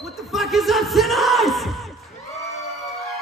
What the fuck is up, sinners?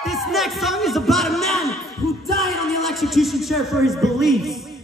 This next song is about a man who died on the electrocution chair for his beliefs.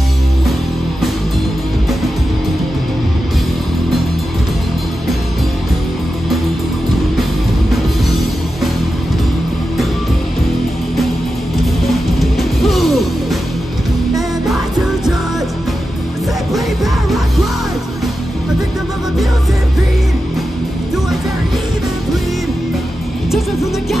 From the God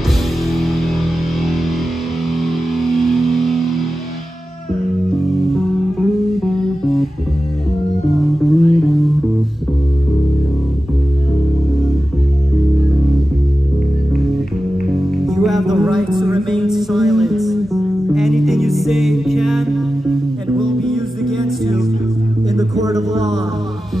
court of law.